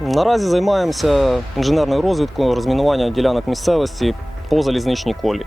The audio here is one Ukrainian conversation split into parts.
Наразі займаємося інженерною розвідкою, розмінування ділянок місцевості по залізничній колі.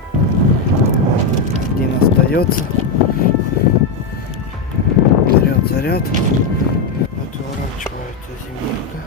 Один остается. Заряд, заряд. Отворачивается зиминка.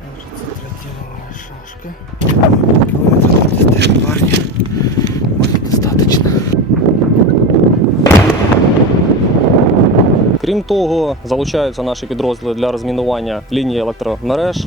Кажется, тротиловая шашка. Крім того, залучаються наші підрозділи для розмінування лінії електромереж,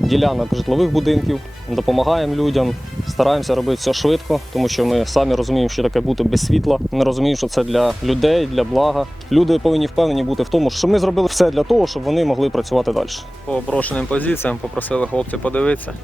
ділянок житлових будинків, допомагаємо людям. Стараємося робити все швидко, тому що ми самі розуміємо, що таке бути без світла. Ми розуміємо, що це для людей, для блага. Люди повинні впевнені бути в тому, що ми зробили все для того, щоб вони могли працювати далі. По брошеним позиціям попросили хлопців подивитися,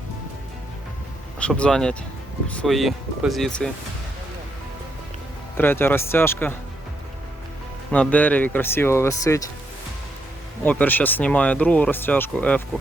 щоб зайняти свої позиції. Третя розтяжка на дереві красиво висить. Опер зараз знімає другу розтяжку, F-ку.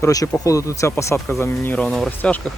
Коротше, походу тут ця посадка замінірована в розтяжках.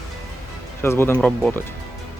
Зараз будемо працювати.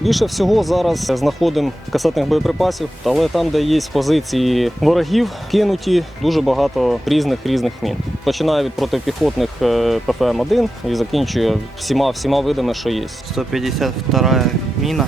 Більше всього зараз знаходимо касетних боєприпасів, але там, де є позиції ворогів, кинуті дуже багато різних різних мін. Починає від протипіхотних е, ПФМ-1 і закінчує всіма всіма видами, що є. 152 мина.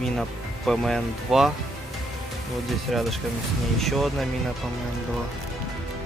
Мина ПМН-2. Вот здесь рядышком с ней еще одна мина ПМН-2.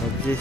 Вот здесь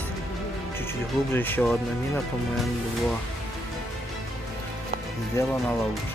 чуть-чуть глубже еще одна мина ПМН-2. Сделана ловушка.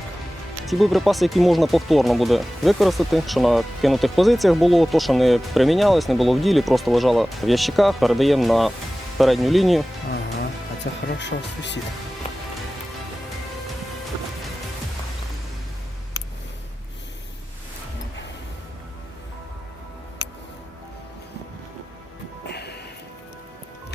Ті боєприпаси, які можна повторно буде використати, що на кинутих позиціях було, то, що не примінялось, не було в ділі, просто лежало в ящиках, передаємо на передню лінію. Ага, это хорошо сусід.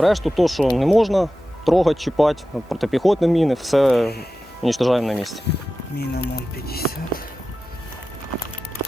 Решту, то, що не можна трогати, чіпати, протипіхотні міни, все уничтожаємо на місці. Мина МОН-50.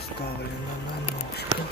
Ставлена на ножку.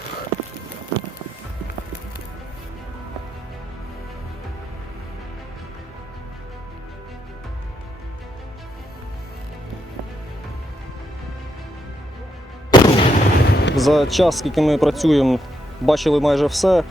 За час, скільки ми працюємо, бачили майже все,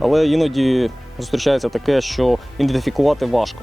але іноді зустрічається таке, що ідентифікувати важко.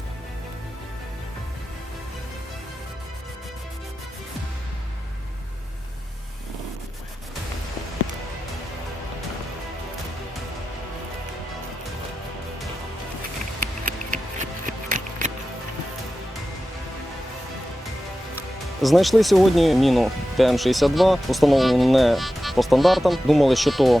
Знайшли сьогодні міну ТМ-62, установлену не по стандартам. Думали, що то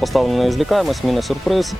поставлено не злякаємось, міна сюрприз.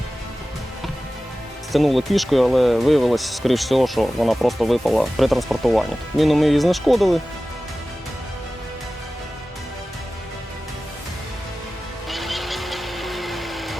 Стянули кішкою, але виявилось, скоріш всього, що вона просто випала при транспортуванні. Міну ми її знешкодили.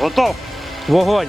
Готов! Вогонь!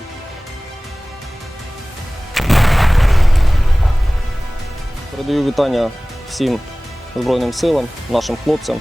Передаю вітання всім Збройним силам, нашим хлопцям,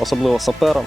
особливо саперам.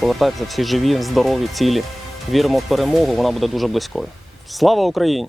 Повертайтеся всі живі, здорові, цілі. Віримо в перемогу, вона буде дуже близькою. Слава Україні!